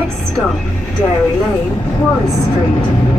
Next stop, Dairy Lane, Wallace Street.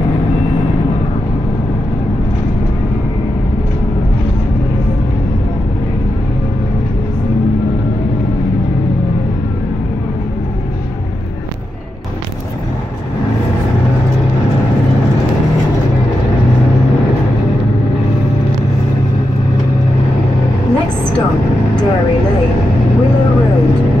Next stop, Dairy Lane, Willow Road.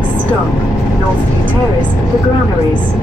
Next stop, Northview Terrace, The Granaries.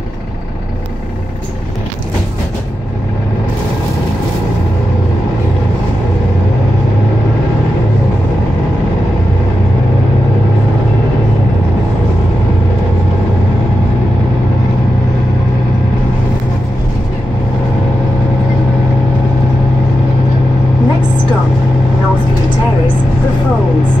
Next